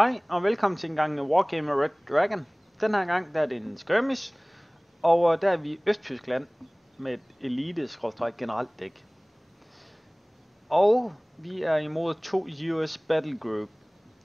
Hej og velkommen til en gang Wargamer Red Dragon. Den her gang der er det en skirmish, og øh, der er vi i Østtyskland med et elite generelt dæk. Og vi er imod to US Battle Group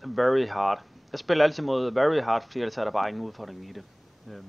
Very Hard. Jeg spiller altid mod Very Hard, fordi ellers er der bare ingen udfordring i det. Øhm,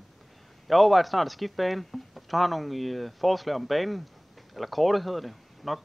jeg overvejer snart at skifte bane. Hvis du har nogle øh, forslag om banen, eller kortet hedder det nok,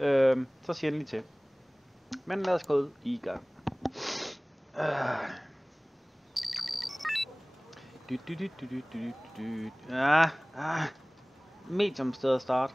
øhm, så sig endelig til. Men lad os gå ud i gang. Du, Du, du, du, du, du, du, du. Ah, ah. Medium sted at starte.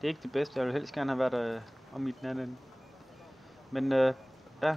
Det er ikke det bedste. Jeg vil helst gerne have været øh, om i den anden. Men øh, ja.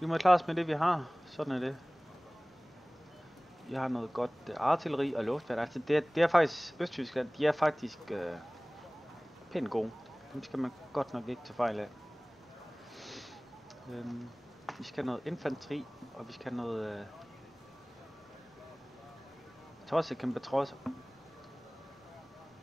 Vi må klare os med det vi har. Sådan er det. Vi har noget godt øh, artilleri og luftværn. Altså det, er, det er faktisk Østtyskland. De er faktisk øh, pænt gode. Dem skal man godt nok ikke tage fejl af. Øhm, vi skal have noget infanteri, og vi skal have noget... Øh, Tosse kæmpe trosser.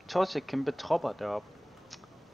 Tosse kæmpe tropper deroppe.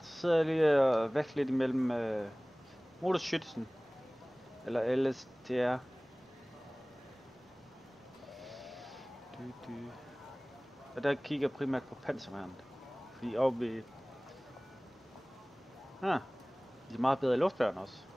Så sidder jeg lige og væk lidt imellem øh, Motorschützen. Eller LSDR. Du, du. Og der kigger jeg primært på panserværnet. Fordi oppe ved... Ah, de er meget bedre i luftværn også.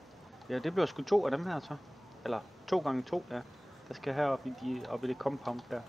Ja, det bliver sgu to af dem her så. Eller to gange to, ja. Der skal herop i, de, op i det compound der.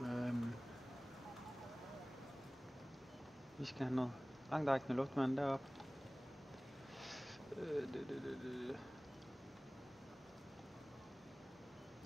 Øhm. Vi skal have noget langtrækkende luftmand deroppe. Øh, det, det, det, det.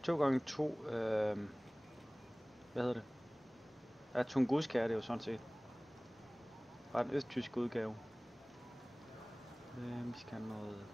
To gange to, øh, hvad hedder det? Ja, Tunguska er det jo sådan set. Bare en østtysk udgave. Øh, vi skal have noget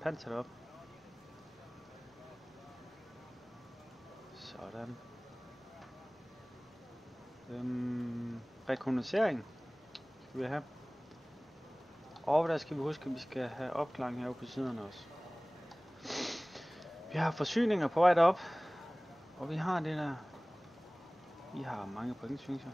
panser op. Sådan. Øhm, rekognosering skal vi have. Og der skal vi huske, at vi skal have opklaring herude på siderne også. Vi har forsyninger på vej derop. Og vi har det der... Vi har mange point, synes jeg.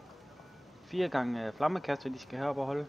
Fire gange flammekaster, de skal heroppe og holde.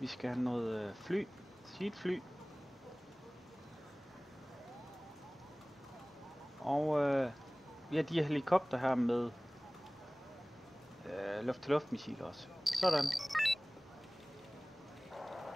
Vi skal have noget øh, fly. Sit fly. Og øh, vi har de her helikopter her med øh, luft-til-luft missiler også. Sådan.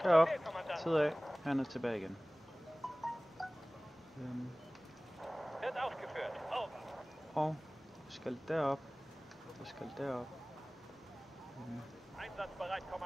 Derop. Sid af. Herned tilbage igen. Øhm. Og du skal derop. Du skal derop. Øhm.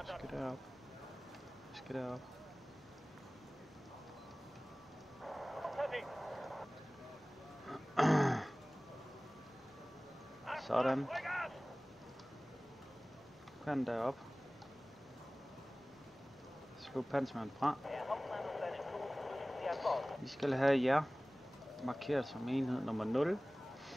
Du skal derop skal Sådan. Sådan. Kan derop. Skub pansermand fra. Vi skal have jer markeret som enhed nummer 0.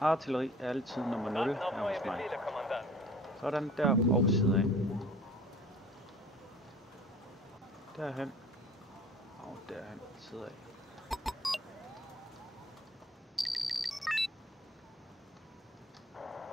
Artilleri er altid nummer 0 her hos mig. Sådan der og sidder af. Derhen. Og derhen sidder jeg.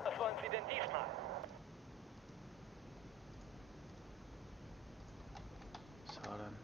Was wollen Sie denn diesmal? Sådan.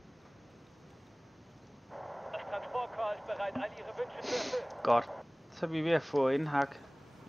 Das Transportkorps ist bereit, all Ihre Wünsche zu erfüllen. Godt. Så er vi ved at få indhak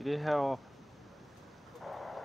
i det her år.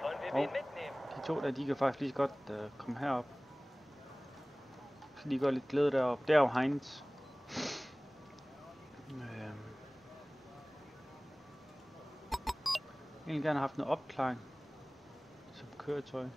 Sollen wir wen mitnehmen? De to der, de kan faktisk lige godt uh, komme herop. Så de går lidt glæde derop. Der er jo Heinz. Øhm. Jeg vil gerne have haft noget opklaring. Som køretøj.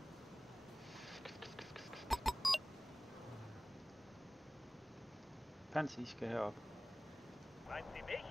Pansi skal herop. Mich?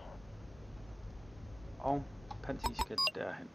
Og Pansi skal derhen.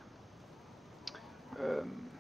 Øhm,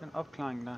den opklaring der.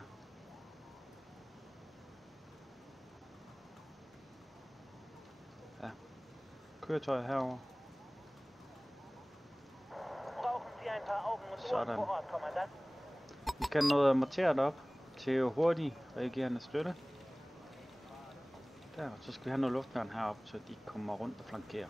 Køretøj herover. Sådan. Vi have noget monteret op til hurtig reagerende støtte. Der, så skal vi have noget luftværn herop, så de kommer rundt og flankerer.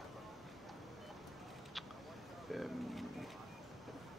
Øhm,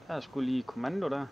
der er sgu lige kommando der.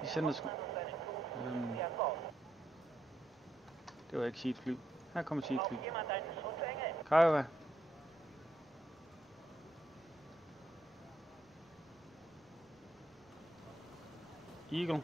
Vi sender sgu... Øhm, det var ikke sit fly. Her kommer sit fly. Eagle.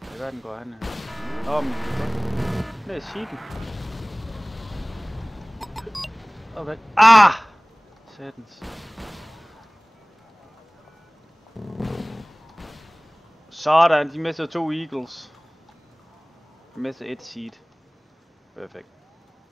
Det i verden går han her? Nå, men det er sheeten. Og hvad? Ah! Satans. Sådan, de mister to Eagles. De et seed. Perfekt.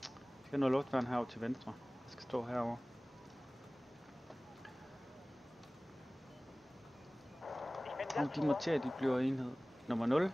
Jeg skal nå luftværn herovre til venstre. Jeg skal stå herovre. Og de monterer, de bliver enhed. Nummer 0.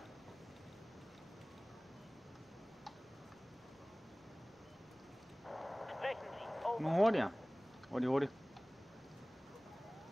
Nu hurtigere. Hurtigt, hurtigt.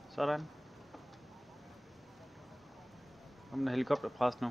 Sådan. Kom der helikopterpres nu.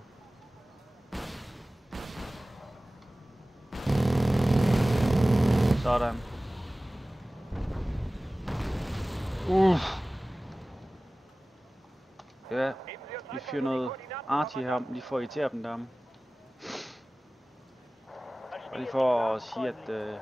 Sådan. Uff. Ja, vi fyrer noget Archie her, lige for at irritere dem derom. Og lige for at sige, at øh,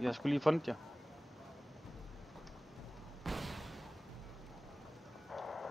jeg har skulle lige fundet jer.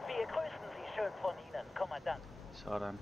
Wir grüßen Sie schön von Ihnen, Kommandant. Sådan.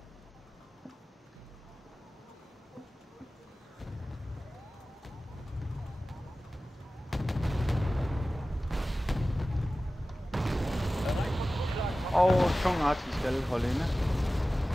Og tung Archie skal holde inde.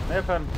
Med på den.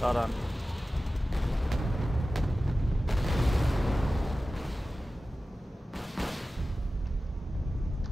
Sådan.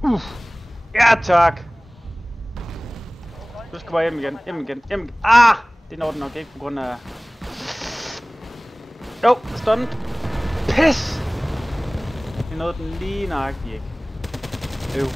Uff. Ja, tak. Skal bare hjem igen, hjem igen, hjem igen. Ah! Det når den nok ikke på grund af... Jo, stun. Pis! Det nåede den lige nøjagtigt ikke. Øv.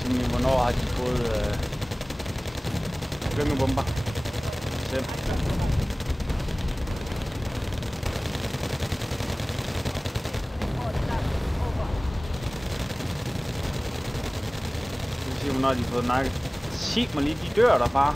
Simpelthen, hvornår har de fået øh, klyngebomber? Selv. Når de har fået nakket. Sig mig lige, de dør der bare.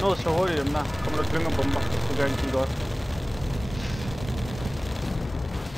Noget så hurtigt dem der. Kommer der klyngebomber, så gør de godt.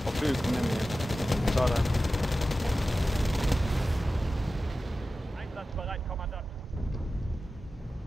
Og flyet kommer hjem igen. Sådan.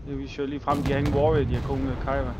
Ja, vi kører lige frem. De har ingen warrior, de har kun med Kaiwa.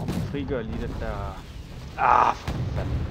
Og man frigør lige den der... Ah, for fanden.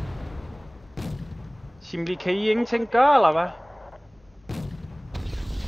Simli, kan I ingenting gøre, eller hvad?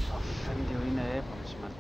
For fanden, det er jo en af abernes, mand.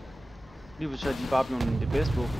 Lige pludselig er de bare blevet det bedste våben.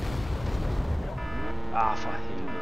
Ah, for helvede.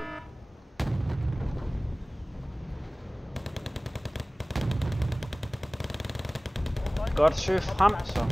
Godt søg frem, så.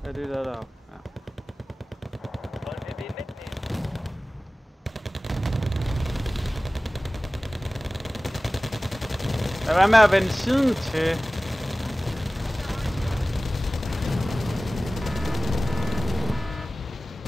Hvad er det der der? Ja. Sollen wir wen mitnehmen? Lad være med at vende siden til.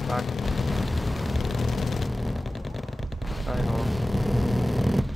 Tak. Skyhawk.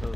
Fed.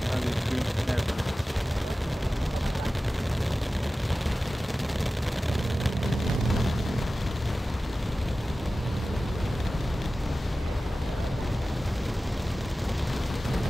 Der er lige et fly. Ja.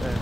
Øhm.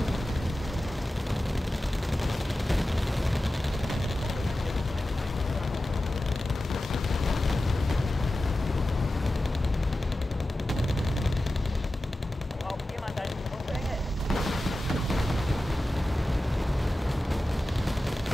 Braucht jemand einen Schutzengel?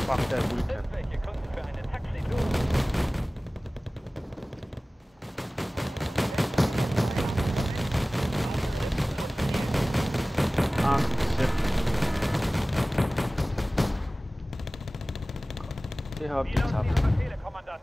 Fuck, der er vulkan. Irgendwelche Kunden für eine Taxi-Tour? Ah, shit. Det har vi Wie lauten tabt. Ihre Befehle, Kommandant?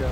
der.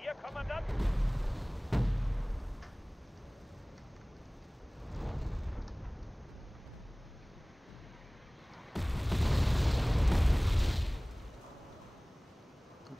Hier, Kommandant!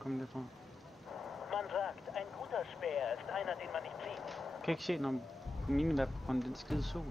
Hvor kom det fra? Man sagt, ein guter Speer ist einer, den man nicht sieht. Kan ikke se nogen på minimap på grund af den skide sol.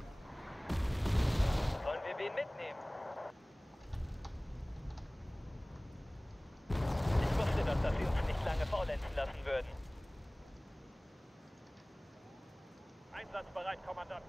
Sollen wir wen mitnehmen? Ich wusste doch, dass sie uns nicht lange faulenzen lassen würden. Einsatzbereit, Kommandant.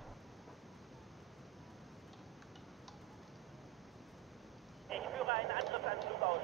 Ich führe einen Angriffsanzug aus.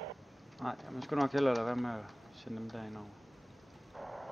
Nej, nok hellere lade være med at sende dem derind over.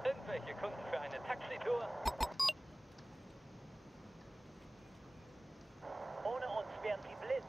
Irgendwelche Kunden für eine Taxitour? Ohne uns wären sie blind.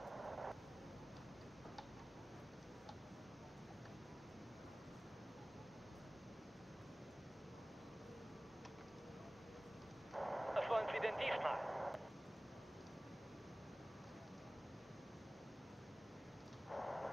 Was wollen Sie denn diesmal?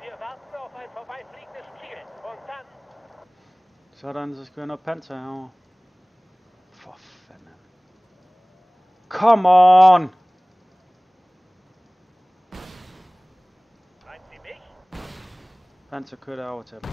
Wir warten auf ein vorbeifliegendes Ziel. Und dann sådan, så skal vi have noget panser herovre. For fanden. Come on! Panser kører derover til dem.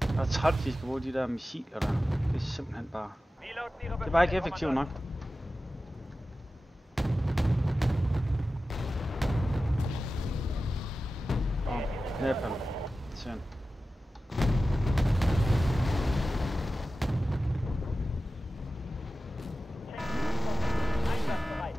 Jeg er træt, de skal bruge de der missiler der. Det er simpelthen bare... Det var ikke Befehle, effektivt nok. Kommandant? Åh, napalm. Sind. einsatzbereit.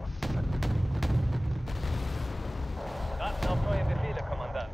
Warten auf neue Befehle, Kommandant.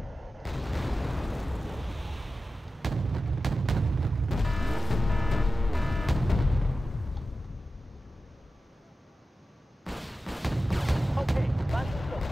Okay, was ist los?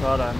Sådan.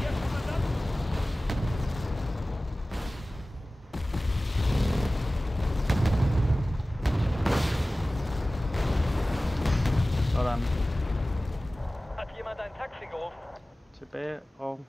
Hier, Kommandant! Sådan. Hat jemand ein Taxi gerufen? Tilbage og...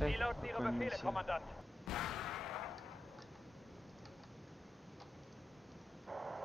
Wie Tilbage lauten Ihre Befehle. Kommandant?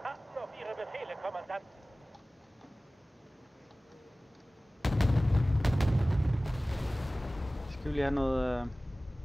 Warten auf Ihre Befehle, Kommandant. Skal vi lige have noget øh,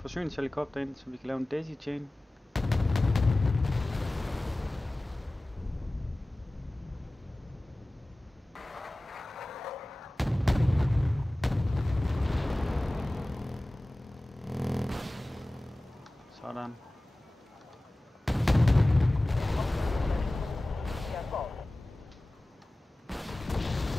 forsyningshelikopter ind, så vi kan lave en daisy chain. Sådan. Ja, Bord.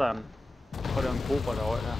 Sådan. Prøv at lave en gruppe derovre der.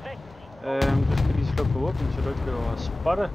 Sprechen Sie. Øhm, du skal lige slukke på våben, så du ikke bliver spottet.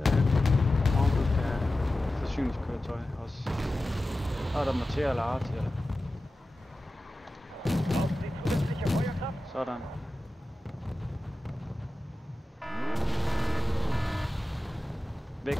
Øh, og du skal have forsyningskøretøj også. Så er der Matera eller Arti eller Brauchen Sie zusätzliche Feuerkraft? sådan. Væk.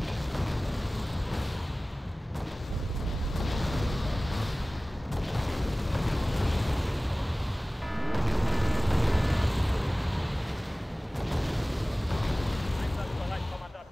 Einsatzbereit, Kommandant.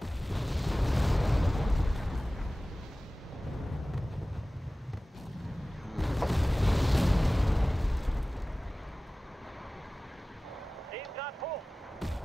Zehn Grad hoch.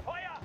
Feuer!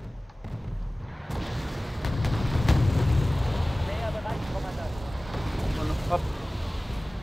Näher bereit, Kommandant. Og nu op.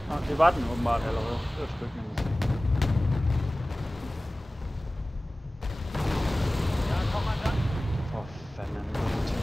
Nå, det var den åbenbart allerede. Det var sgu ikke nemt at se. Ja, fanden. er det til.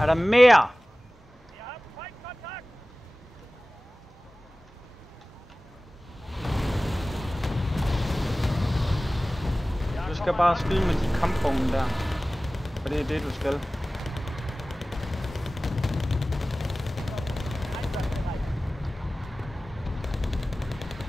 Er der mere? Du skal bare skyde med de kampvogne der. Og det er det, du skal.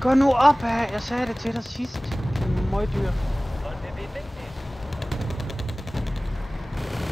Gå nu op af! Jeg sagde det til dig sidst. Din møgdyr.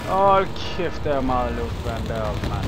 Hold kæft, der er meget luftværn deroppe, mand.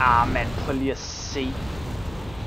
Ah, mand, prøv lige at se.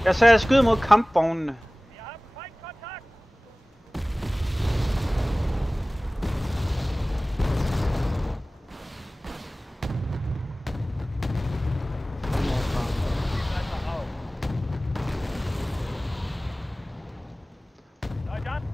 Jeg sagde, at skyde mod kampvognene. Wir haben Feindkontakt! Einfach auf! Leutnant!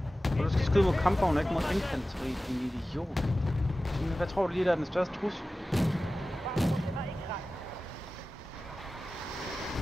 Og kampvogn skal ikke mod infanteri, din idiot. Hvad tror du lige, der er den største trussel?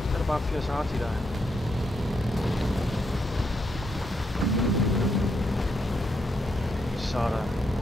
Så er det bare 80 arti derinde. Sådan.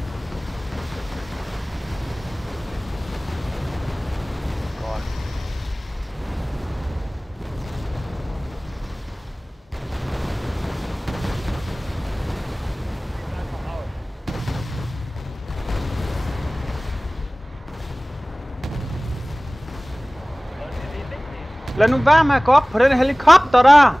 Lad nu være med at gå op på den helikopter der!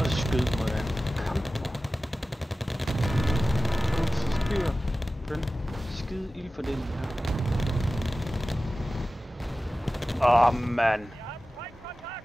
Og skyd mod den kampvogn. Og så styr på den skide ildfordeling her. Åh, oh, mand. Wir haben Feindkontakt!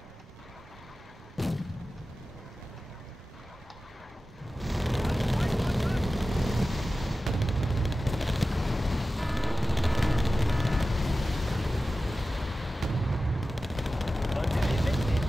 Sollen wir wen mitnehmen?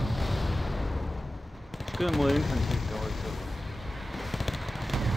Skyd mod infanteri, det var ikke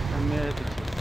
Det er mere effektivt.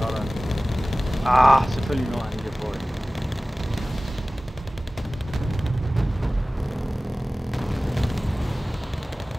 Sådan. Ah, selvfølgelig når han ikke på det.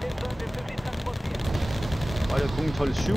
Den sollen wir für Sie transportieren. Og det er kun 12 7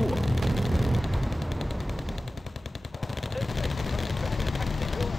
Irgendwelche Kunden für eine Taxitour?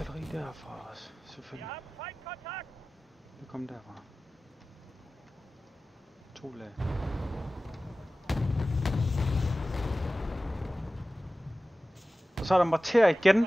Artilleri derfra også, selvfølgelig. Det kom derfra. To lag. Og så er der morter igen. Den.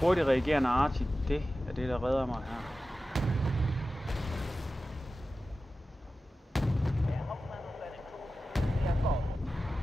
Hurtigt reagerende arti, det er det, der redder mig her.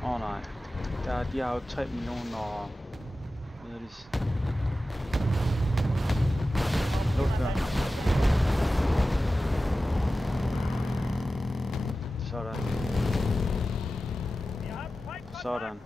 Åh oh, nej. Der, de har jo 3 millioner. Hvad hedder det? Luftværn. Sådan. Sådan.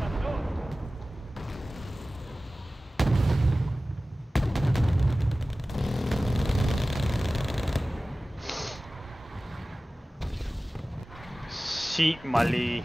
Was los? Sig mig lige.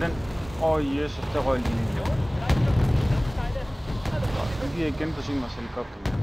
Den... Åh, oh, Jesus, der røg lige. Nu giver jeg igen på sin helikopter.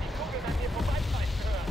Die Kugeln an mir vorbeifallen hören!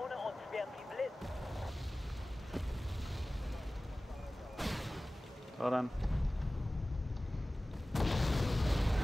Ohne uns wären Sie blind. Sådan.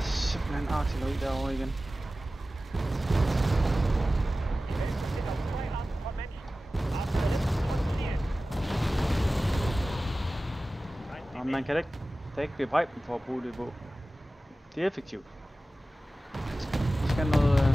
Simpelthen artilleri derovre igen. Die Welt besteht auf zwei Arten von Menschen. Artilleristen und Zielen. Ein Og man kan da ikke der ikke bredden for at bruge det på. Det er effektivt. Vi skal noget... Øh...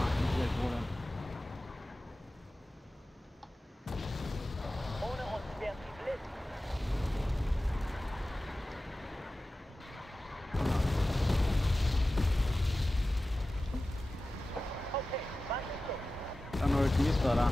Ah, nu kan jeg ikke bruge den. Okay. Der er noget gnister der.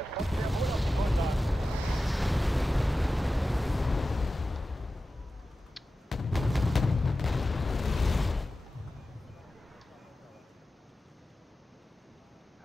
Es kommt sehr wohl auf die Grundlagen.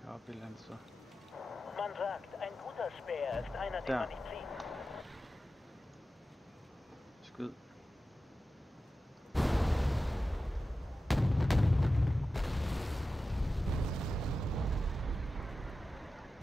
Heroppe et eller andet sted. Man sagt, ein guter Speer ist einer, den man nicht sieht. Skyd.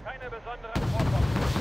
Keine besonderen Vorkommnisse.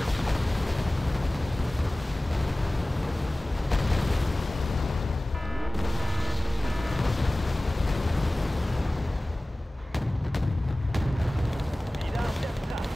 Wieder auf der Straße.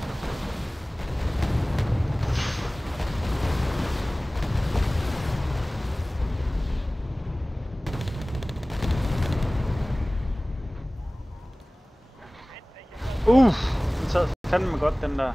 Uff, den sad fandme godt, den der.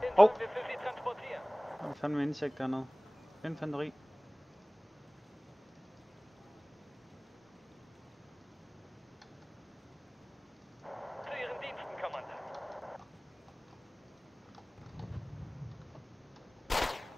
Den Oh. Der er fandme insekt dernede. Infanteri.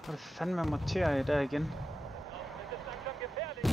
Hvad fanden med materie der igen? Es ist langsam gefährlich.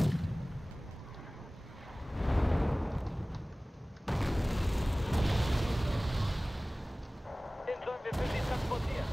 Den sollen wir für Sie transportieren.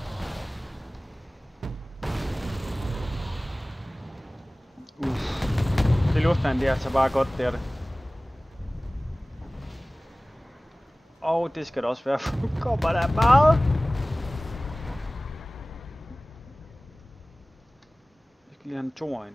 Uff. Det er altså bare godt, det er det. Og det skal det også være, for nu kommer der meget. Jeg skal lige have en toer ind.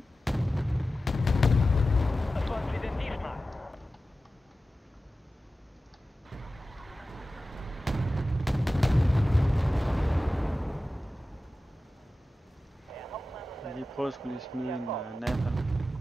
Jeg sein lige prøve at skulle lige smide en øh, uh, napalm.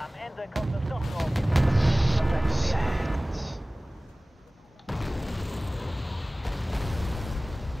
Am Ende kommt es doch drauf. Was ein Speer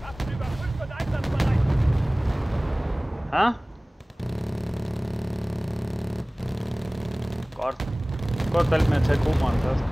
Waffen überprüft und einsatzbereit. Hæ? Godt. Godt valgt med at tage kobraen først.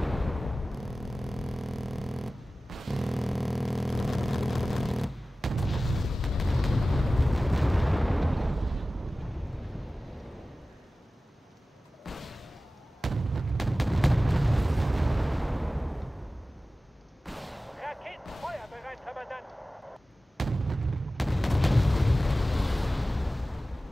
Raketenfeuer bereit, Kommandant.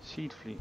Seedfly.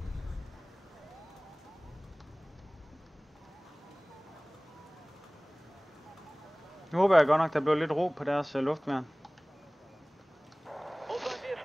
Nu håber jeg godt nok, der blev lidt ro på deres uh, luftværn.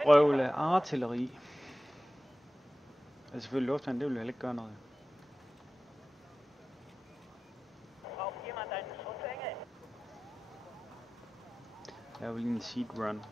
Røvle artilleri. Altså selvfølgelig luftværn, det vil jeg ikke gøre noget. Jeg vil lige en seed run.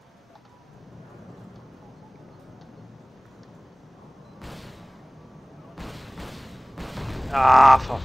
Ah, for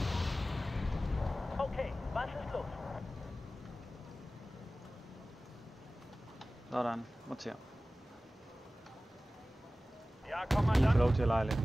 Okay, was ist los? Sådan. Noter. Ja, I får Kommandant. lov til at lege lidt.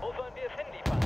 Wo sollen wir es hinliefern?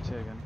mig til igen.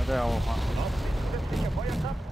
Og derovre fra. Brauchen Sie zusätzliche Feuerkraft?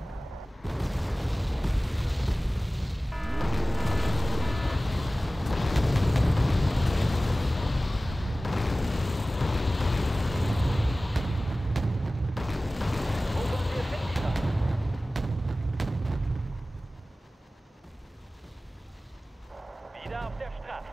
Wo sollen wir hinliefern? Wieder auf der Straße.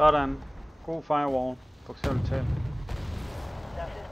Sådan. God firewall. Talt.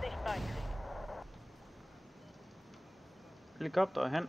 Nicht mein Krieg. Helikopter hen.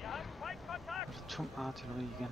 Wir haben Feindkontakt! Tung artilleri igen. Wir haben Feindkontakt! Rufen Sie es einfach auf. Was wollen Sie batteri igen.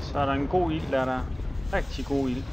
Så er der en god ild, der er der. Rigtig god ild.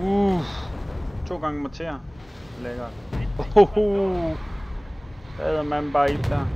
Uff. to gange morter. Lækkert. Ohoho. Jeg er man bare ild der.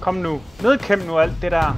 Kom nu. Nedkæmp nu alt det der.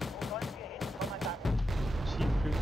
Wo sollen wir hin, Kommandant? Missilfly.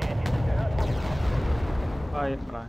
Der Himmel gehört uns. Bare ind med dig.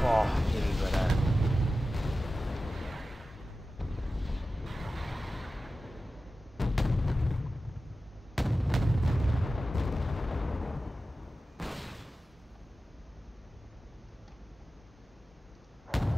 For helvede.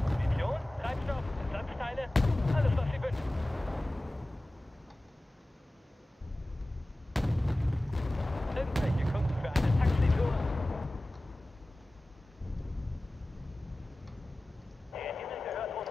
Munition, Treibstoff, Ersatzteile, alles was Sie wünschen. Irgendwelche Kunden für eine Taxitour? Der Himmel gehört uns.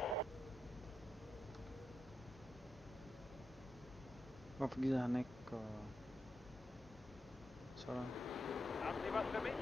Hvorfor gider han ikke og... Sådan. Haben Sie was für mich?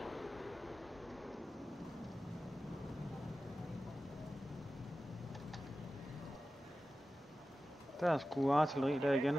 Der er sgu artilleri der igen.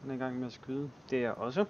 Han er i gang med at skyde. Det er jeg også.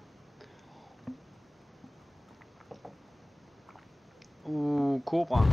Uh, Cobra.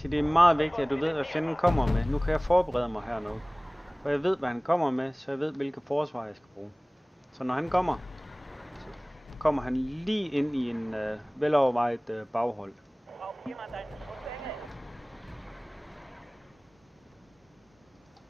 Så det er meget vigtigt, at du ved, hvad fjenden kommer med. Nu kan jeg forberede mig hernede. For jeg ved, hvad han kommer med, så jeg ved, hvilke forsvar jeg skal bruge. Så når han kommer, så kommer han lige ind i en øh, velovervejet øh, baghold.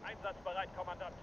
Einsatzbereit, Kommandant.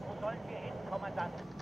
Wo sollen wir hin, Kommandant?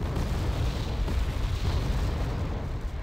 Ingen skade. Es kommt Wirklich. sehr wohl auf die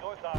Größe an.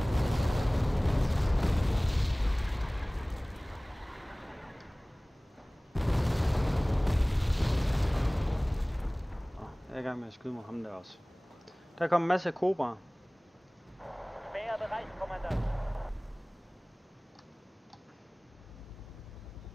Nå, jeg er i gang med at skyde mod ham der også. Der kommer en masse kobraer. Bereit, Kommandant.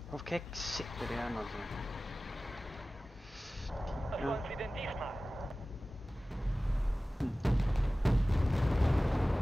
Hvorfor kan jeg ikke se, hvad det er, når det Was Ja.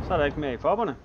Så er der ikke mere i fopperne.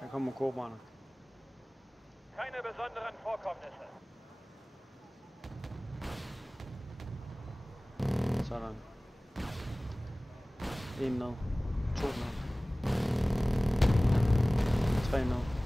Der kommer kobraerne. Keine besonderen Vorkommnisse. Sådan. En ned. To ned. Tre ned.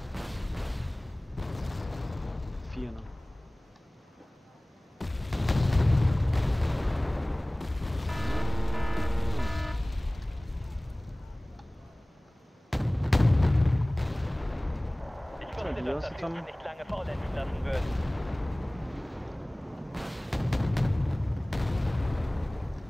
Dass du sie dann- uns nicht lange faulenzen lassen würden.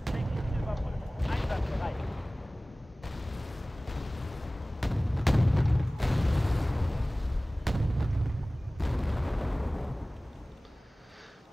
Checkliste überprüfen. Einsatzbereit.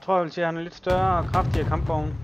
tror, jeg vil sige, at han er lidt større og kraftigere kampvogn.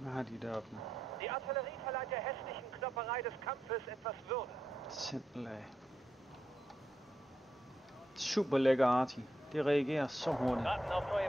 Hvad har de deroppe? nu? Die Artillerie verleiht der hässlichen Knopperei des Kampfes etwas Würde. Simpel af. Super lækker arti. Det reagerer så hurtigt.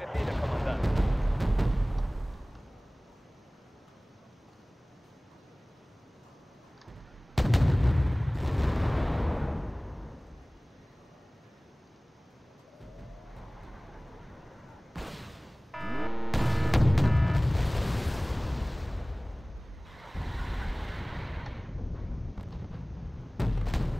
Befehle, Kommandant.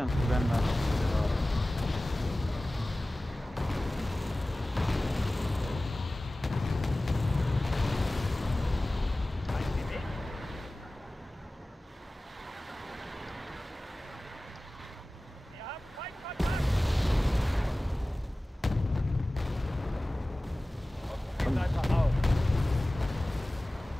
Noter den der.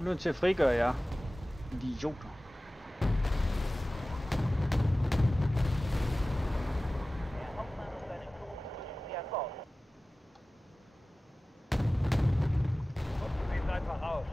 Nu er til at frigøre jer. Idioter. Der Hauptmann und seine Crew begrüßen Sie an Bord. Nutzen Sie es einfach aus.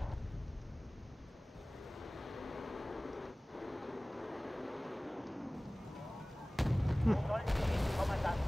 Wo sollen Sie hin, Kommandant?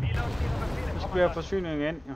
Wie lauten Ihre Befehle, vi have forsyningen ind, jo.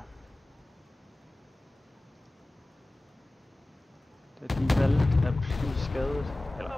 Da de valgte at blive skadet. Eller,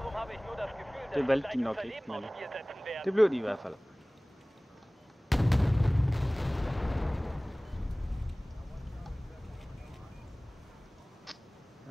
Det valgte de nok ikke, men- det blev de i hvert fald.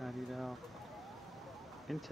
Er de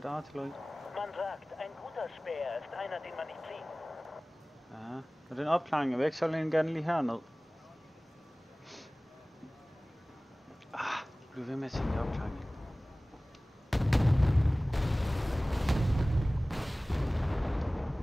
der artilleri. Man sagt, ein guter Speer ist einer, den man nicht sieht. Ja, og den opklaring er væk, så vil jeg gerne lige herned. Bliv ved med at sende optegning.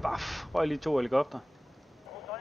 Baf, røg lige to helikopter. Wo?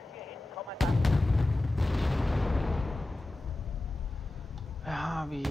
Her har vi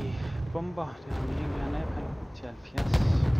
bomber, det har vi ikke her napalm til 70.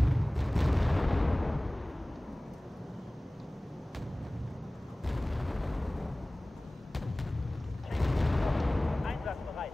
Checkliste überprüfen. Einsatzbereit.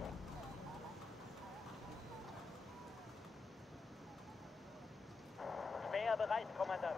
Speer bereit, Kommandant.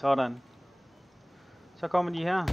Sådan. Så kommer de her.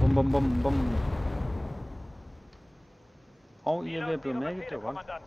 Bum bum bum bum. Og I er ved at blive mærket. det var godt. Kommandant?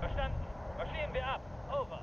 Verstanden. Marschieren wir ab. Over.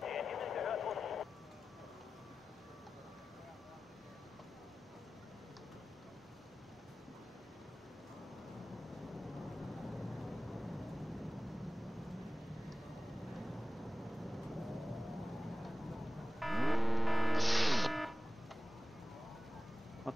Der Himmel gehört uns.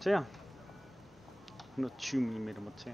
Morter. 120 mm morter.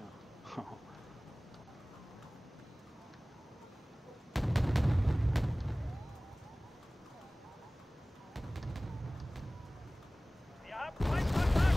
Wir haben Feindkontakt.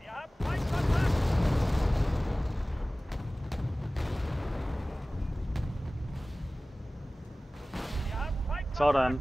Wir haben Feindkontakt. Wir haben Feindkontakt. Sådan.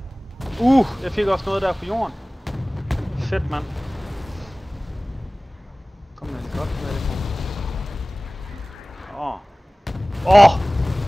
Uh, jeg fik også noget der på jorden. Fedt, mand. Kom med helikopter, hvad er det for? Åh, Åh! Oh,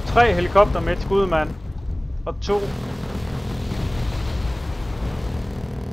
tre helikopter med et skud, mand. Og to.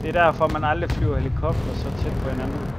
Det er derfor, man aldrig flyver helikopter så tæt på hinanden.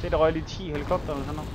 Det er der røg lige 10 helikopter eller sådan noget.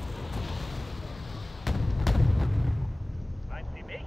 Meinen Sie mich?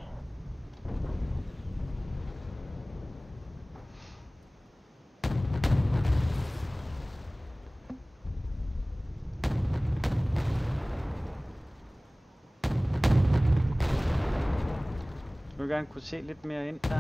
Jeg vil gerne kunne se lidt mere ind der.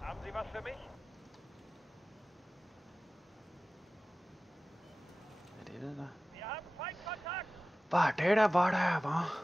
Haben Sie was für mich? Er det der? Wir haben Feindkontakt! Hvad er det der var der, var?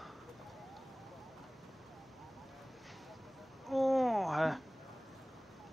Åh.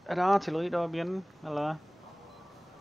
Er der artilleri deroppe igen, eller hvad?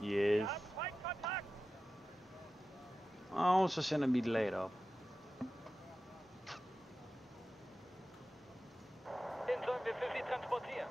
Yes. Og så sender vi et lag op. Den sollen wir für Sie transportieren.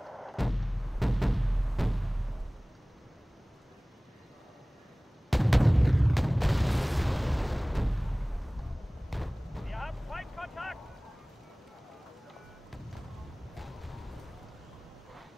Wir haben Feindkontakt!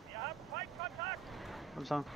Wir haben Feindkontakt! Kom så.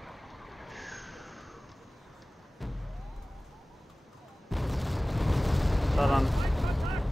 Sådan. Feindkontakt!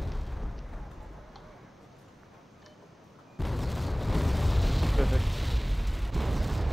Perfekt.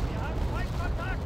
Wir haben Feindkontakt!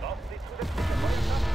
Brauchen Sie zusätzliche Feuerkraft?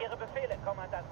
Ihre Befehle, Kommandant.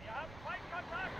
Wir haben Feindkontakt!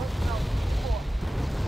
Rücken auf die Spur.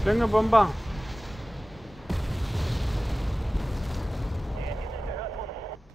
Klyngebomber.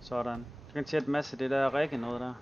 Sådan. Du kan se et masse af det der række noget der.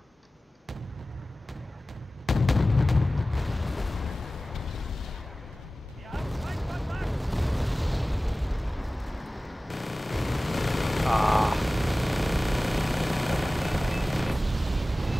Ah.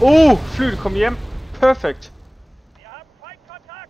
Uh, flyet kom hjem. Perfekt. Wir haben Feindkontakt!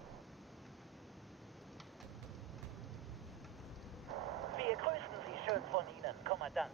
Wir grüßen Sie schön von Ihnen, Kommandant.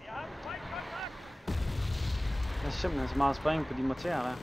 Wir haben Feindkontakt! Der er simpelthen så altså meget spring på de morterer der.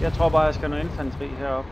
Jeg tror bare, jeg skal have noget infanteri heroppe.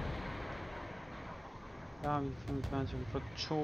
Der har vi 45, så vi får to...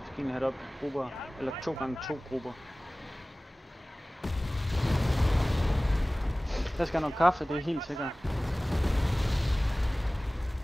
Måske en op grupper, eller to gange to grupper. Jeg skal have noget kaffe, det er helt sikkert.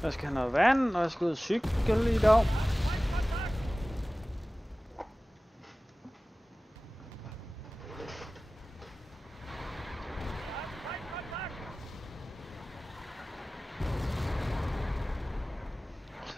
Jeg skal have noget vand, og jeg skal ud og cykle i dag.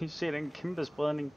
Se den kæmpe spredning.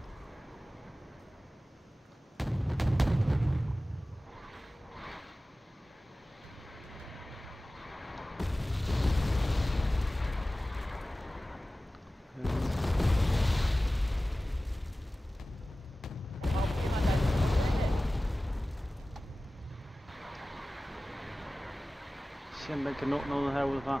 Se om den kan nå noget herude fra.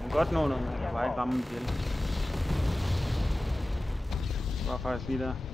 Kan godt nå noget, men jeg kan bare ikke ramme en bjæl. Det var faktisk lige der.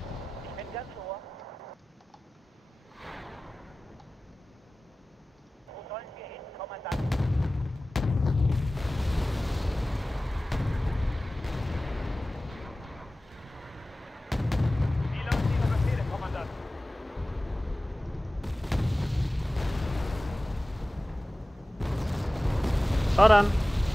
Sådan. Uff.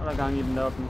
Er der gang i den deroppe?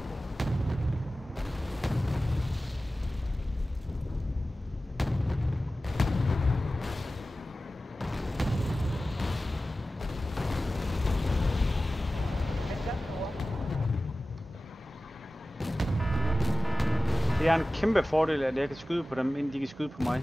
Det er en kæmpe fordel, at jeg kan skyde på dem, inden de kan skyde på mig.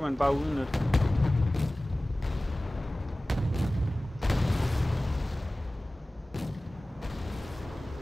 Skal man bare udnytte.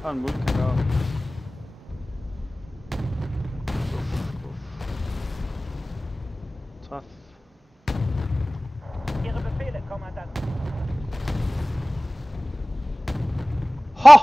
Der er en vulkan deroppe. Træf. Ihre Befehle, Kommandant. Ho!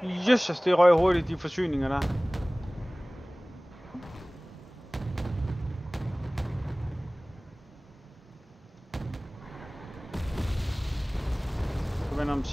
Hin? Jesus, det røg hurtigt, de forsyninger der.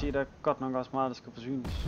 Jeg vender om at sige, at der er godt nok også meget, der skal forsynes.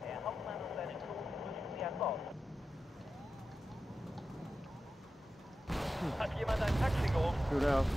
Herr Hauptmann und seine Crew grüßen Sie an Bord. Hat jemand ein Taxi gerufen? Det er jo deroppe.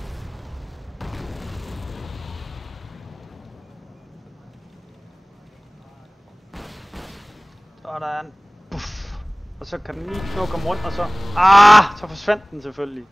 Sådan. Puff. Og så kan den lige nå komme rundt, og så... Ah! Så forsvandt den selvfølgelig.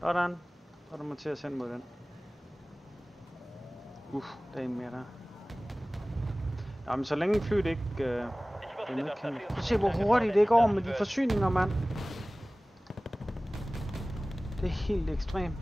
Sådan. Og du må til at sende mod den. Uff, der er mere der. Jamen, så længe flyet ikke... Øh, Ich er wusste doch, nedkæmpet. Prøv at se, hvor hurtigt det går med de forsyninger, mand. Det er helt ekstremt.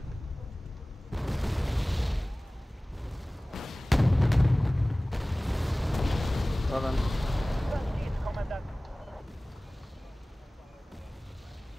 Sådan.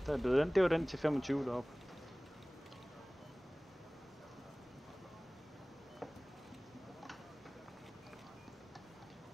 Der er død den. Det var den til 25 deroppe.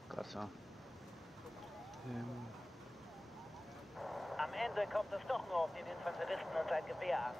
Godt så. Øhm, Am Ende kommt es doch nur auf den Infanteristen und sein Gewehr an.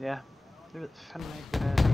ja, det ved fandme ikke, hvad det er.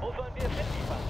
Wo sollen wir es hinliefern?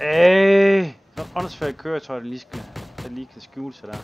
Ej, så åndssvagt køretøj, der lige, skal, der lige kan skjule sig der.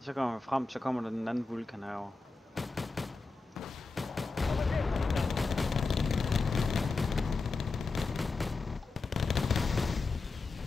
Så kommer man frem, så kommer der den anden vulkan herovre.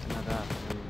Den er der. for helvede.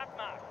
Abmarsch!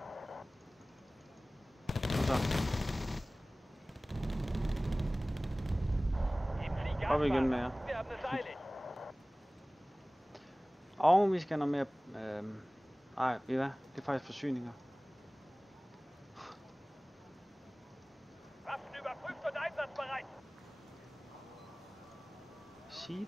Kom så. Geben Sie Gas, Op igen Fahrer. med jer. Wir haben es eilig. Og vi skal have noget mere... Øhm, ej, ved hvad? Det er faktisk forsyninger. Seed.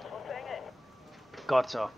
Schutzengel? Godt så.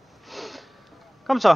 Kom så.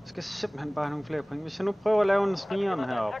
Jeg skal simpelthen bare have nogle flere point. Hvis jeg nu prøver at lave en snigeren herop,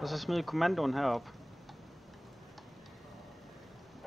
og så smide kommandoen herop.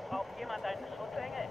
Braucht jemand einen Schutzengel?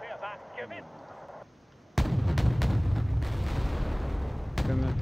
Wer wagt, gewinnt. Hvem er?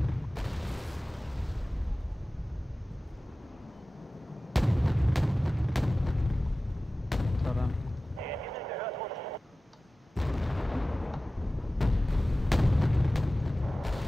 Sådan. Der Himmel gehört uns.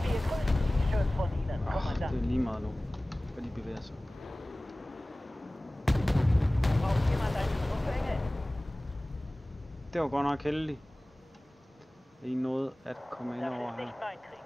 Wir grüßen Sie schön von Ihnen, Ach, det Kommandant. er lige meget nu, hvad de bevæger sig. Braucht jemand einen Schutzengel? Det var godt nok heldigt. at I nåede at komme ind over ist her. nicht mein Krieg.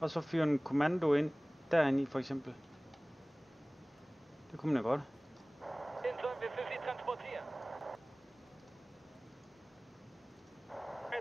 Og så fyre en kommando ind derinde i for eksempel. Det kunne man da godt. Den sollen wir für Sie transportieren.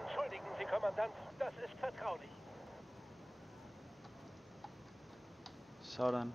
Entschuldigen Sie, Kommandant, das ist vertraulich. Sådan.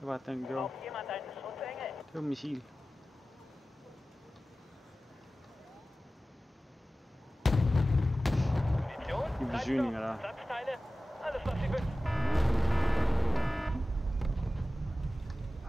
Det var den gjorde. Braucht jemand? Det var missil. Munition, Die Beschöniger da. Treibstoff, Ersatzteile, alles was Sie wünschen.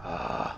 Ah,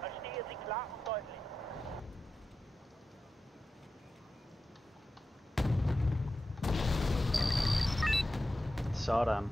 Verstehe Sie klar und deutlich. sådan.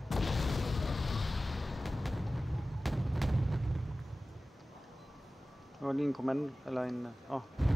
Der var lige en kommando, eller en... Åh. Oh.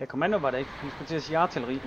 Ja, kommando var det ikke. Han skulle til at sige artilleri.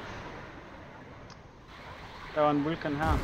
Der var en vulkan her.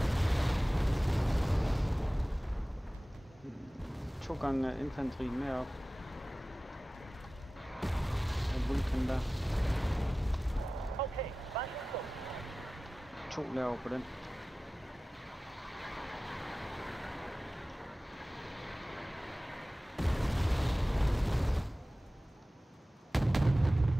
To gange infanteri med op. En vulkan der. To laver på den.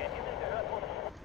Der Himmel gehört uns.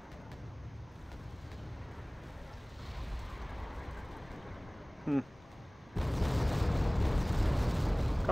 Hmm.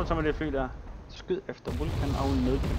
Kom så med det fly der. Skyd efter vulkan og nødkøb.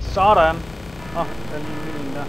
Sådan. Åh, oh, der er lige en der.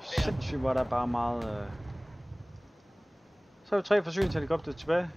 Sindssygt var der bare meget... Øh... Så er vi tre forsyningshelikopter tilbage.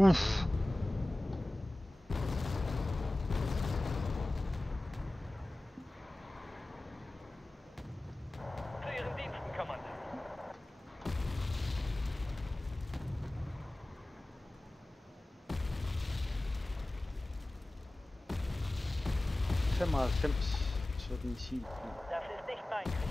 Uff. Zu Ihren Diensten, Kommandant. Femoghalvfems. Så er den missil. Das ist nicht mein Krieg.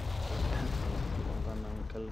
Hvad man vil kalde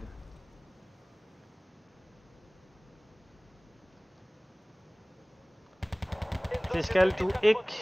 det. Skal du ikke.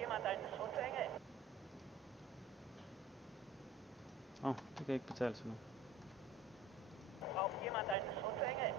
Jemand? Åh, oh, det kan ikke betale sig nu. Braucht jemand einen Schutzengel?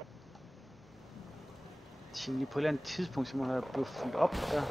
Lige på et eller andet tidspunkt, så må der blive fyldt op der.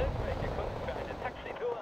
Irgendwelche Kunden für eine Taxitour?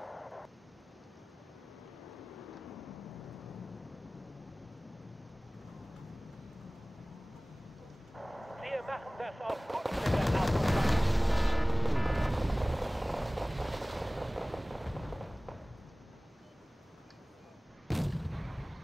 Wir machen das auf Kosten der Art und Weise.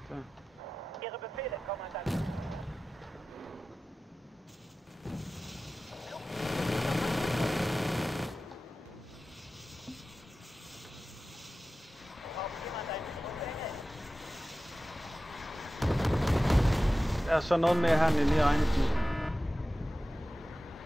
der. Ihre Befehle, Kommandant. Braucht jemand einen Schutzengel? Der er så noget med hernede lige regne på.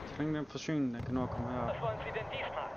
Så længe den forsyning, der kan nå at komme herop. Was wollen Sie denn diesmal?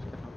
Skal nok.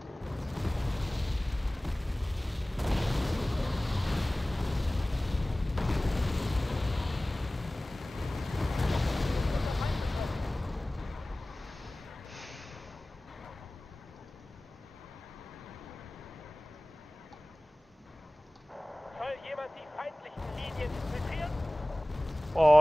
Soll jemand die feindlichen Linien infiltrieren?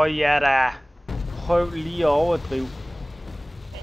Åh ja da. Prøv lige at overdrive. Ich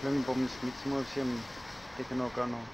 führe einen smidt, så må vi se om det kan nå at gøre noget.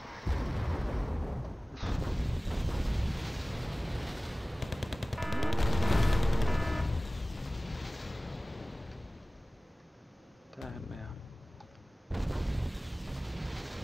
Der er han med her.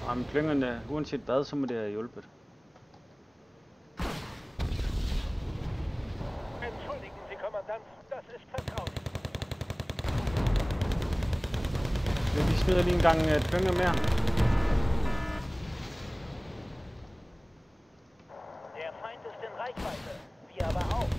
Ej, men klyngerne, uanset hvad, så må det have hjulpet. Entschuldigen Sie, Kommandant, das ist vertraulich. Vi smider lige en gang uh, klynge mere. Der Feind ist in Reichweite. Wir aber auch.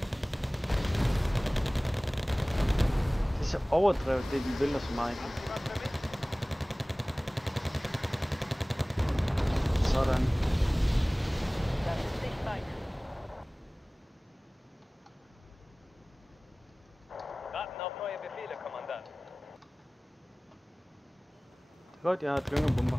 Det er så overdrevet, det de vælter så meget. Was für mich? Sådan. Das ist nicht mein Krieg. Warten auf neue Befehle, Kommandant. Det er godt, jeg har klyngebomber.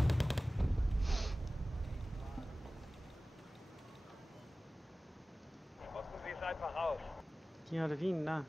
De har det fint der.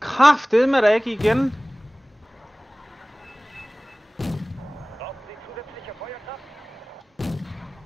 Kraftedme dig ikke igen.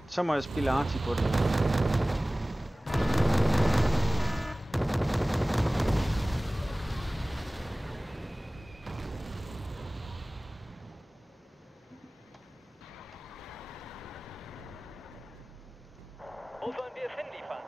Så må jeg spille Arti på det. Wo sollen wir es hinliefern?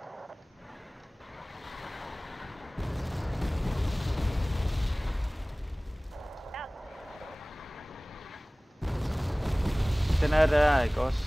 Den er der, ikke også?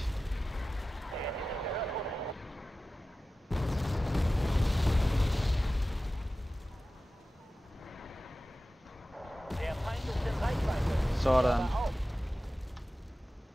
Reichweite. Sådan.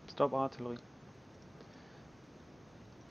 Stop artilleri.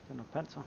Den er panser.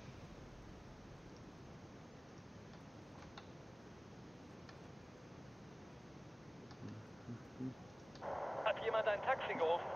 Hat jemand ein Taxi gerufen?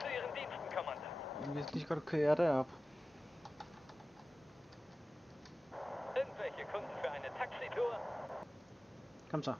Zu Ihren Diensten, Kommandant. Vi skal godt køre derop. Kom så.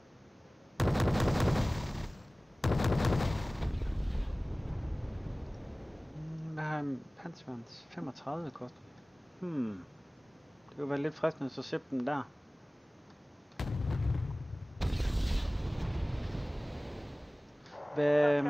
Mm, Hvad har en panserværns 35 kost? Hmm. Det kunne være lidt fristende, så sæt den der. Hvad,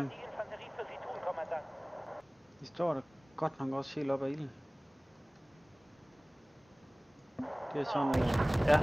Kommandant? de står der godt nok også helt op ad ilden. Det er sådan, øh, ja,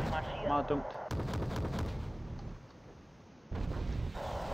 meget dumt.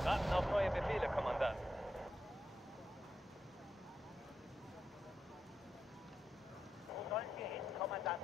Warten auf neue Befehle, Kommandant. Wo sollen wir hin, Kommandant?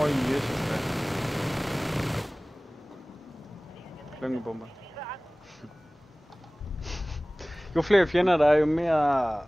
Øj, Jesus, da. Klyngebomber. Diese an. Jo flere fjender der er, jo mere,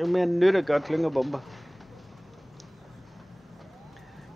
jo mere nytte gør klyngebomber.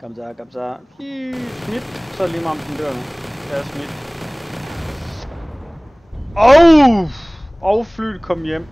Kom så, kom så. Smidt. Så lige meget om den dør nu. Det er smidt. Oh! Og flyet kom hjem.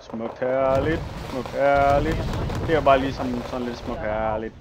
Smukt herligt. Smukt herligt. Det er bare ligesom sådan lidt smukt herligt.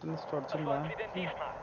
Hvordan står til Was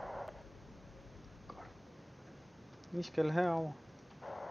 med wollen dig? Sie denn diesmal? I skal herover.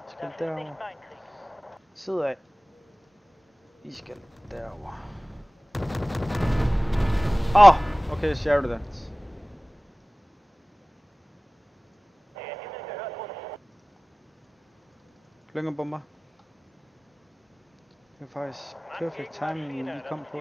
I skal derover. Sid af. I skal derover. Åh! Oh, okay, uns. Klyngebomber. Det er faktisk gegen timing, Maschine. I Das kom på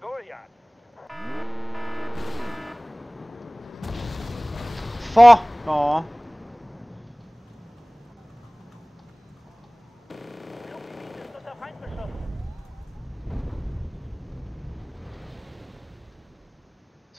Goliath. For! Nå.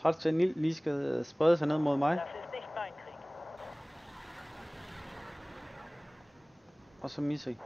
Træt til Nil lige skal sprede sig ned mod mig. Og så misser I.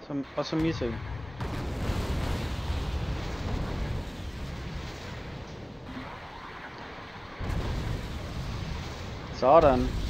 Så, og så misser I. Sådan.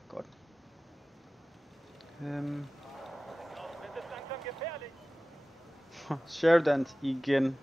in Formation und einsatzbereit. Sind Sie sicher, dass es da draußen ungefährlich ist? Vej tilbage 12 stadigvæk. Godt. Øhm, Draußen wird es langsam gefährlich. Sheridan igen.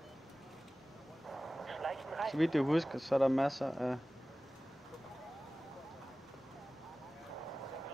Schleichen Så rein. vidt jeg husker, så er der masser af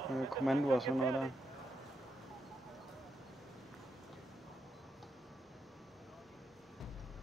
øh, kommandoer og sådan noget der.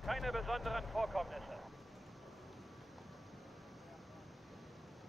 Keine besonderen Vorkommnisse.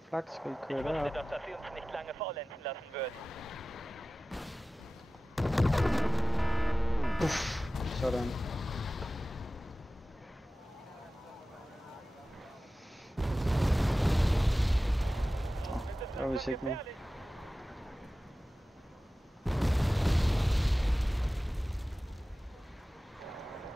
Flak skal Ich køre wusste derop. doch, dass Sie uns nicht lange faulenzen lassen würden. Uff, sådan. Der er vist ikke noget.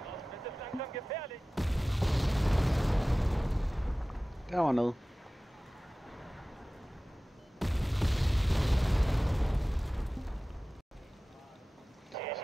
Draußen wird es langsam gefährlich. Der var noget.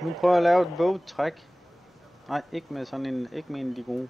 Nu prøver jeg at lave et våget træk. Nej, ikke med sådan en, ikke med en af de gode.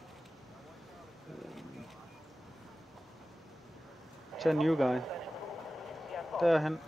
Tag en new guy. Der er han.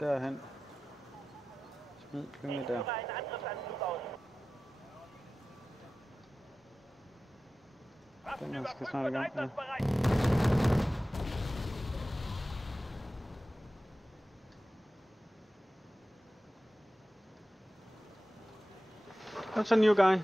Der er han. Smid klynge der. Den her skal snart i gang. Ja. Og så new guy.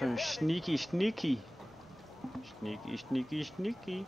Gefährlich. sneaky, sneaky. Sneaky, sneaky, sneaky.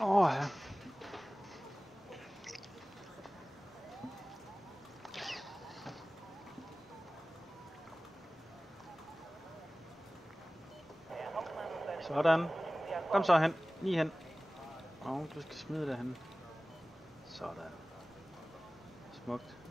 Åh, oh, ja. Sådan. Kom så hen. Lige hen. Åh, oh, du skal smide det hen. Sådan.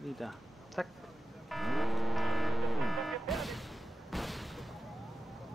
Lige der. Tak.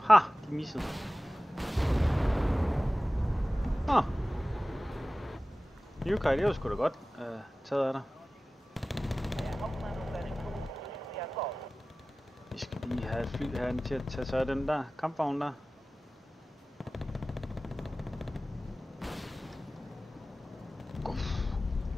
Ha! De missede. Ah. Newkite, det var sgu da godt uh, taget af dig. Vi skal lige have et fly herinde til at tage sig af den der kampvogn der. Uff.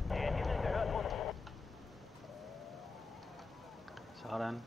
Der Himmel gehört uns. Sådan.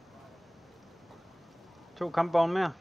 To kampvogne mere.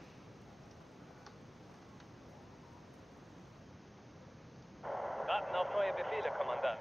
Auf neue Befehle, Kommandant.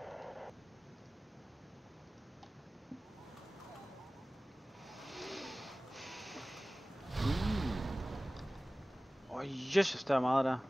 Åh, oh, Jesus, der er meget der.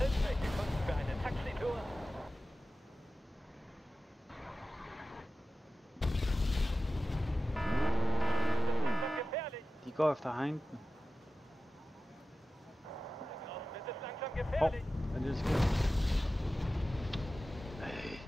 Irgendwelche Kunden für eine Taxitour? Langsam gefährlich. De går efter hegnen. Draußen wird es langsam Hov, gefährlich. hvad er det, der sker? Ej.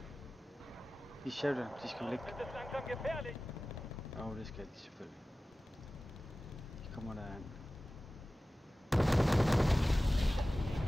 De Sheridan, de skal ligge. Wird es langsam gefährlich. Åh, oh, det skal de selvfølgelig. De kommer derhen.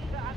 Diese an.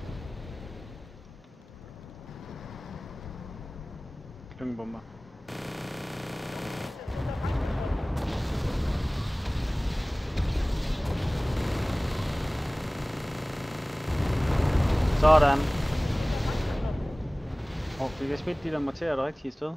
Klyngebomber. Sådan. Og oh, vi kan smidt de der morterer det rigtige sted.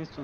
nichts.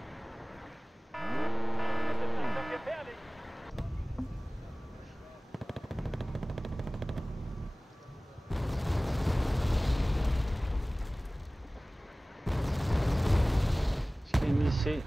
Skal vi se.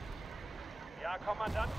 Ja, kommandant.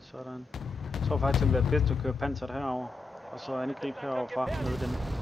Sådan. Jeg tror faktisk, det ville være bedst at køre panseret herover og så angribe heroverfra med dem.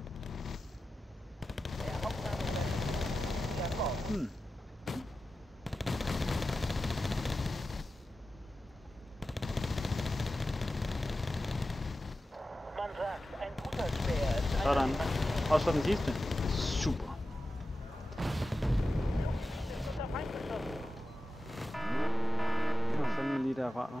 Lige derfra nu.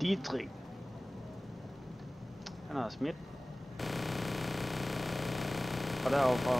Dietrich. Han har smidt. Og derovre fra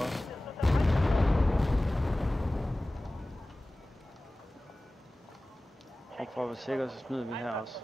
Feind Og for at være sikker, så smider vi her også.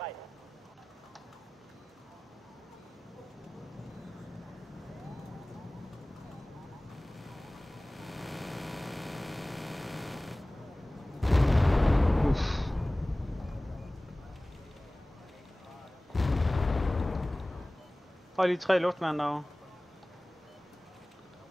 Prøv lige tre luftmænd derovre.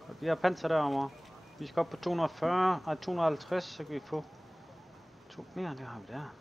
Og vi har panser derovre. Vi skal op på 240, og 250, så kan vi få to mere, det har vi der.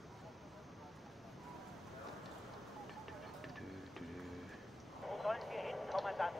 Kommandant?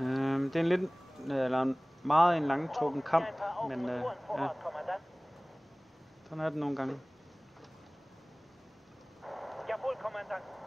Øhm, det er en lidt, eller en meget en langtrukken kamp, men øh, ja, sådan er det nogle gange. Jawohl, Kommandant.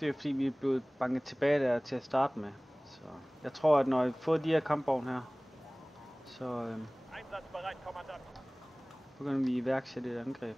Det er fordi, vi er blevet banket tilbage der til at starte med. Så jeg tror, at når jeg får de her kampvogne her, så øhm, begynder vi at iværksætte et angreb.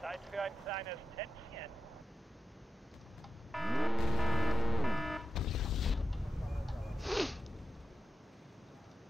Zeit für ein kleines Tänzchen.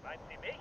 Meint Sie mich?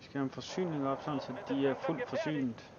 Vi skal have en forsyning op, sådan, så de er fuldt forsynet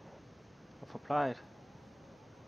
og forplejet.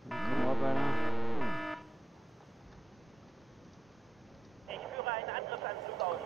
Kom kommer op af der. Ich führe einen Angriffsanflug aus.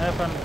Ja, fandme.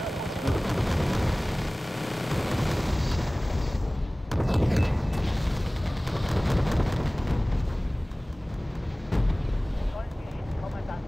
Wo sollen wir hin, Kommandant?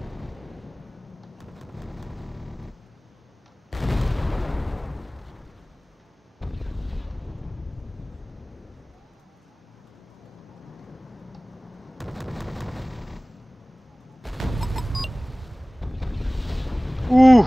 Uh!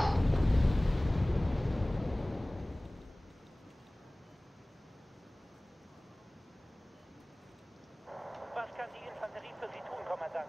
Was kann die Infanterie für Sie tun, Kommandant?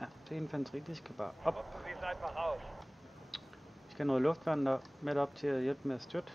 Ja, det er infanteri, de skal bare op. Nutzen Sie es einfach aus. Vi skal have noget luftvand der med op til at hjælpe med at støtte.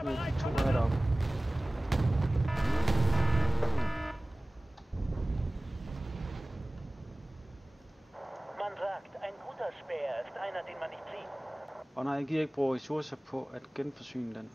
Smid de to her deroppe. Man sagt, ein guter Speer ist einer, den man nicht sieht. Og nej, jeg gider ikke bruge ressourcer på at genforsyne den.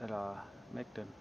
Eller mægge den.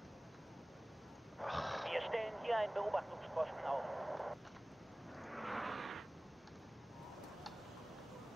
Wir stellen hier einen Beobachtungsposten auf.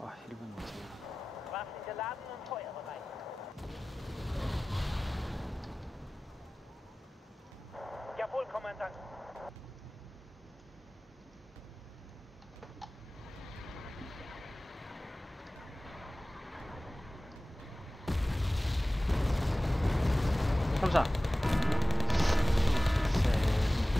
Åh, oh, helvede Martina. Waffen geladen und feuerbereit. Jawohl, Kommandant. Kom så.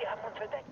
Sie haben uns entdeckt.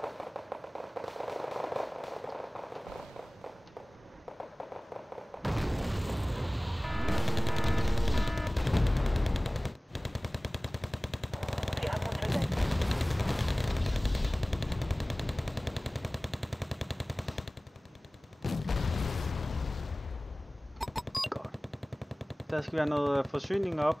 Der skal være noget øh, forsyning op.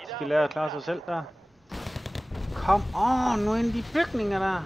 Vi skal lære at klare sig selv der. Kom on, nu ind i de bygninger der.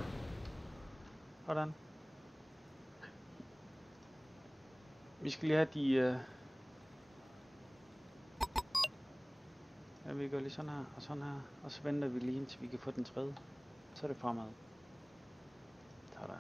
Hvordan? Vi skal lige have de... Øh... Ja, vi gør lige sådan her, og sådan her. Og så venter vi lige indtil vi kan få den tredje. Så er det fremad. Sådan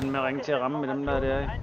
den med ringe til at ramme med dem der, der er. ikke?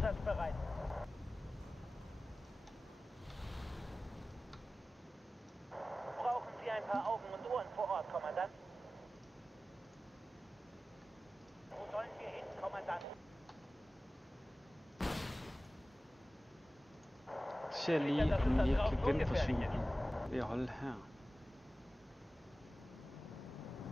Brauchen Sie ein paar Augen und Ohren vor Ort, Kommandant? Wo wir hin, Kommandant? ser lige, om jeg kan genforsyne ved at holde her.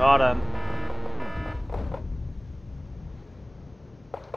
Sådan.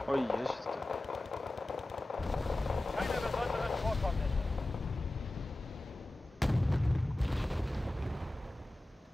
Oj, Jesus. Keine besonderen Vorkommnisse.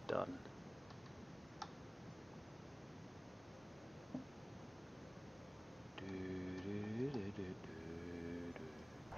Done.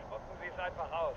Spucken Sie es einfach aus.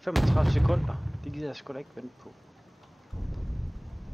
35 sekunder. Det gider jeg sgu da ikke vente på.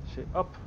Se op.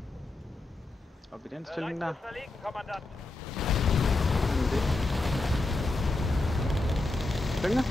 Op i den stilling verlegen, Kommandant. Sådan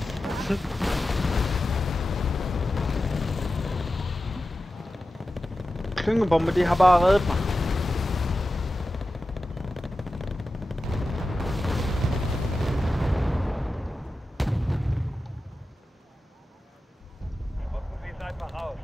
Klyngebombe, de har bare reddet mig. Spucken Sie es einfach aus.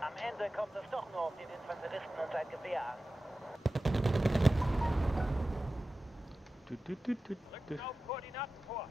Am Ende kommt es doch nur auf den Infanteristen und sein Gewehr an. Du, du, du, du, du. Rücken auf Koordinaten vor.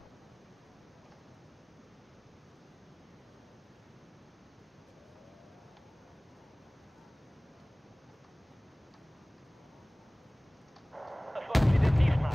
Was wollen Sie denn diesmal?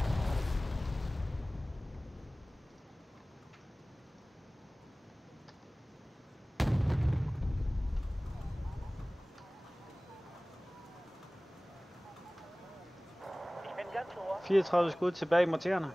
Ich bin ganz ohr. 34 skud tilbage i mortererne.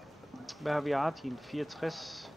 Hvad har vi Artin? 64.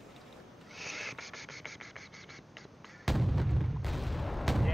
Der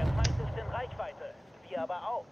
Feind ist in Reichweite, wir aber auch.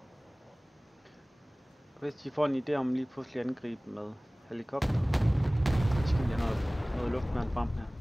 Hvis de får en idé om lige pludselig angribe med helikopter, så skal vi have noget, noget luftværn frem her.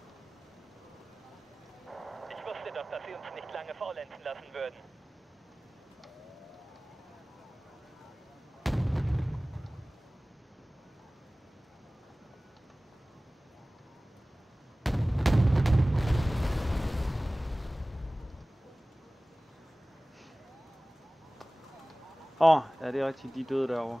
Åh, oh, ja det er rigtigt, de er døde derovre.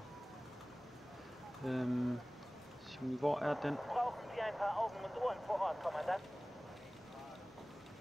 Øhm, Simi, hvor er den?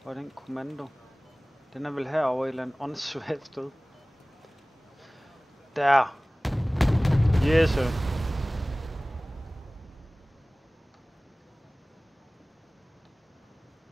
Hvor er den kommando? Den er vel herovre et eller andet åndssvagt sted. Der! Yes, sir.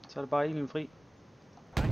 Så er det bare ilden fri. Det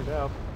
er deroppe.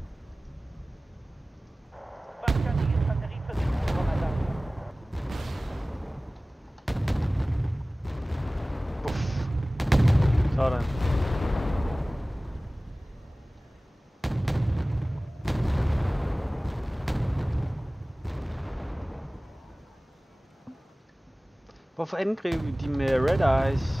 Hvorfor angriber vi de med red eyes?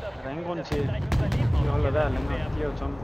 Der Er der ingen grund til, at de holder der længere? De er jo tomme.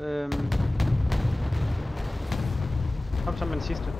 Øhm. Kom så med den sidste.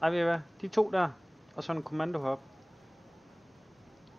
Nej, ved I hvad? De to der, og så en kommando heroppe.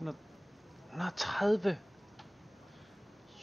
100 130!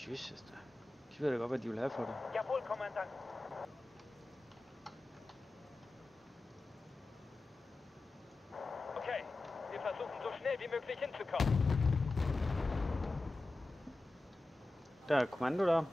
Jesus da. De ved da godt, hvad de vil have for det. Jawohl, Kommandant. Okay, wir versuchen so schnell wie möglich hinzukommen. Der er kommando der.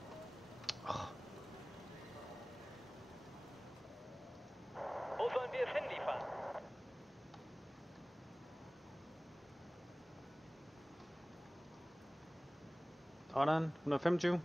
Wo sollen wir es hinliefern? Sådan, 125.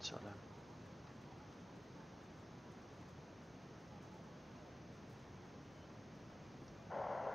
Sådan.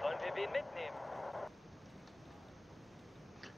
Sollen wir wen mitnehmen?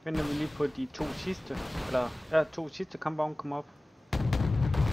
Venter vi lige på de to sidste, eller ja, to sidste kampvogne kommer op.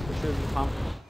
Så søger vi frem.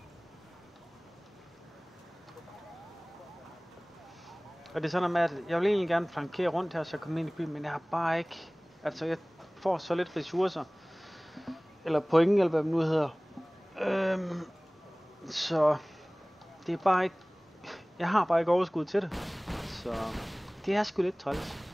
Og det er sådan noget med, at jeg vil egentlig gerne flankere rundt her, så jeg kommer ind i byen, men jeg har bare ikke, altså jeg får så lidt ressourcer, eller point, eller hvad det nu hedder. Øhm, så det er bare ikke, jeg har bare ikke overskud til det. Så det er sgu lidt træls.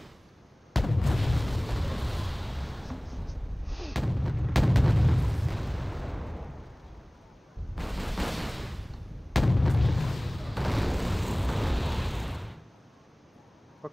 Hvor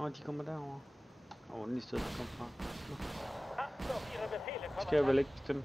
Åh, oh, de kommer derover. Åh, oh, lige stedet, de kom fra. Det skal jeg vel ikke bestemme.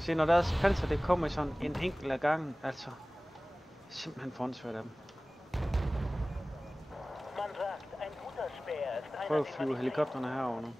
Se, når deres panser, det kommer sådan en enkelt af gangen, altså. Simpelthen forhåndsvært af dem. Prøv at den flyve helikopterne herover nu.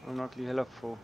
Jeg vil nok lige hellere få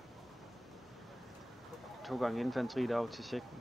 to gange infanteri derover til sigten.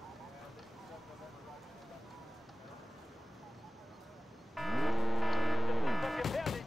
Das ist gefährlich.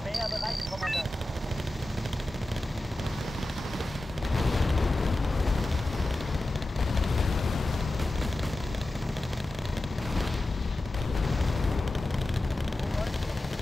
Speer bereit, Kommandant.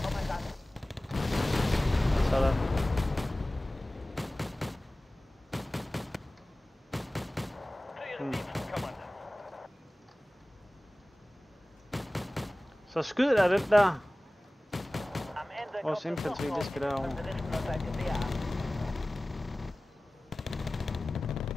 Kommandant. Sådan. Så skyd der den der. Vores infanteri, det skal derover.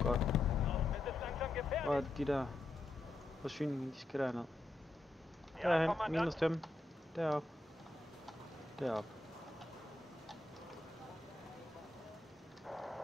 Godt. Og de der forsyninger, de skal derned. Derhen, minus dem. Derop. Derop.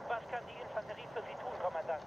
Was kann die Infanterie für Sie tun, Kommandant?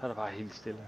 Så er der bare helt stille.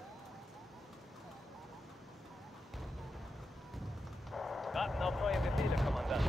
Warten auf neue Befehle, Kommandant.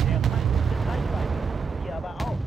Der Feind ist in Reichweite. Ihr aber auch.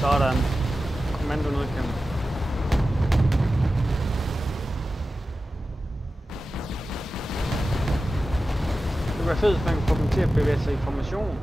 Sådan. Kommando nedkæmper. Det kunne være fedt, hvis man bevæger sig i formation.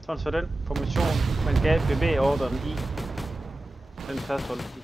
Sådan så den formation, man gav bevægeordren i, den fastholdes i.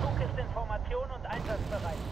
Zug ist in Formation und einsatzbereit.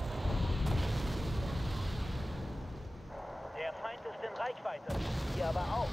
Der Feind ist in Reichweite. Ihr aber auch.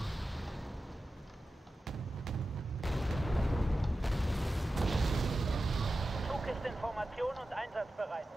Zug ist in Formation und einsatzbereit.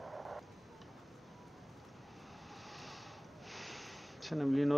Sender vi lige noget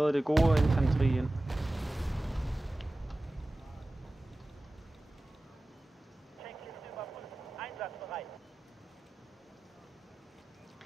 af det gode infanteri ind. Checkliste überprüfen. Einsatzbereit.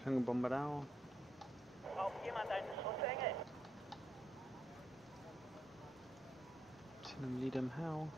Klyngebomber derovre. Braucht jemand eine Schussengel? Sender vi lige dem herover.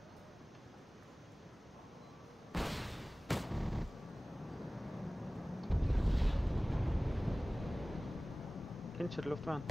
Indsæt luftværn.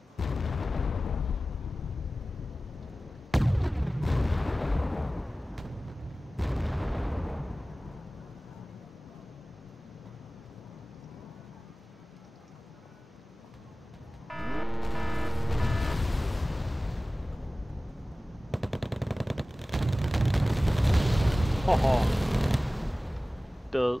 的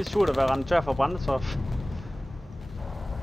Det er surt at være rendt tør for brændstof.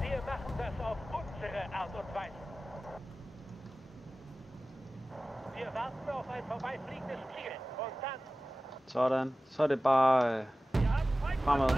Wir machen das auf unsere Art und Weise. Wir warten auf ein vorbeifliegendes Ziel. Und dann... Sådan. Så er det bare øh, fremad.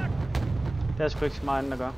Det er sgu ikke så meget andet at gøre.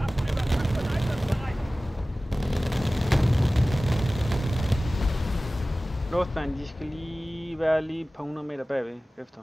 Waffenübertrag und einsatzbereit! Northman, de skal lige være lige et par hundrede meter bagved efter.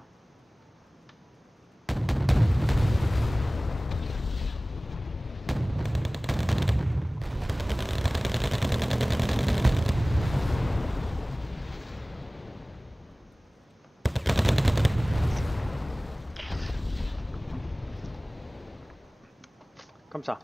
Kom så.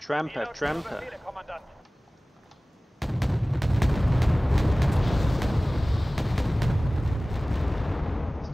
Tramper, tramper. Kommandant.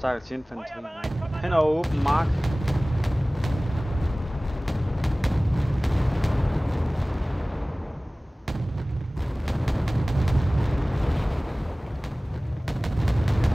Stakkels infanteri. Han er åben mark.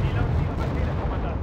Wie lauten Ihre Befehle, Kommandant?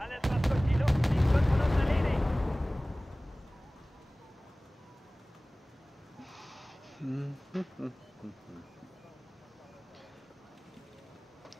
Alles, was durch die Luft fliegt, wird von uns erledigt.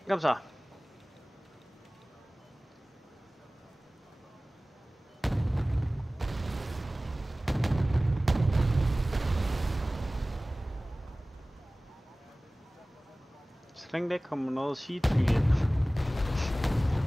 Kom så. Så længe der kommer noget seedfly ind.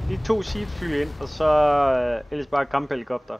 Lige to seedfly ind, og så øh, ellers bare kamphelikopter.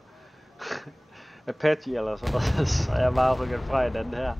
Apache eller sådan noget, så jeg bare rykket fra i den her.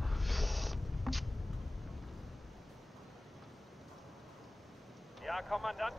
Ja, Kommandant.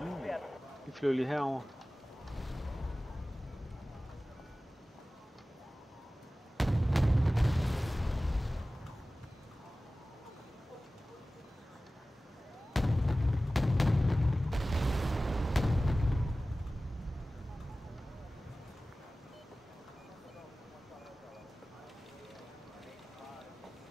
Werden. Vi flyver lige herover.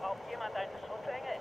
Braucht jemand einen Schutzengel?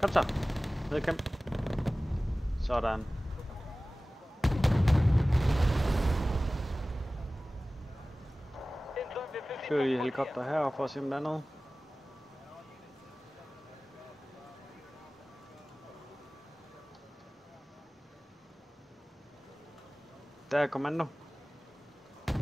Kom så. Nedkæmp. Sådan. Den sollen wir für helikopter herover for at se om der er noget. Der er kommando. Den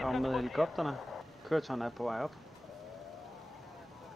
sollen med helikopterne. Køretøjen er på vej op.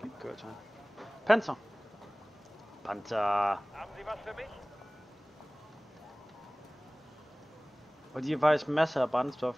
Ikke køretøjen. Panzer. Panzer. Haben Sie was für mich? Og de har faktisk masser af brændstof.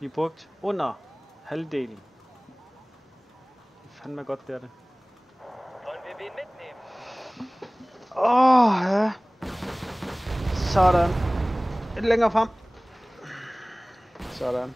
De er brugt under halvdelen. Det er fandme godt, det er det. Sollen wir wen mitnehmen? Åh, oh, ja. Sådan. Lidt længere frem. Sådan.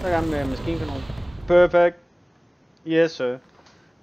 Så er jeg gang med maskinkanon. Perfect. Yes, sir.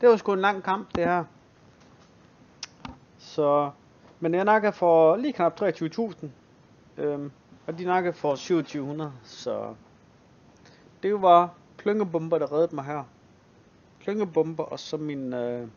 Det var sgu en lang kamp, det her. Så... Men jeg nakker for lige knap 23.000. Øhm, og de nakker for 2700, så... Det var klyngebomber, der reddede mig her. Klyngebomber, og så min... Øh,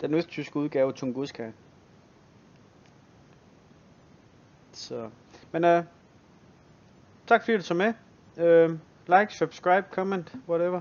den østtyske udgave Tunguska. Så, men øh, tak fordi du så med. Øh, like, subscribe, comment, whatever.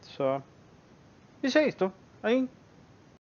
Så, vi ses du. Og en